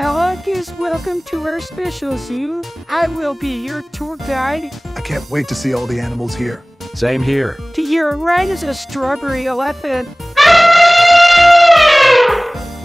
Halakis, welcome to our special zoo. I will be your tour guide. I can't wait to see all the animals here. Same here. To your right is a strawberry elephant.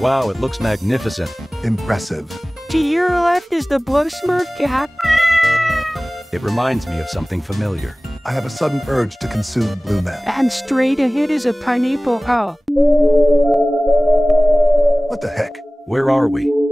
Wow, it looks magnificent. Impressive. To your left is the blue smurf cat. It reminds me of something familiar. I have a sudden urge to consume Blue Man. And straight ahead is a pineapple owl. What the heck? Where are we?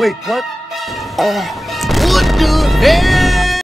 Wait, what? Oh. What the hell?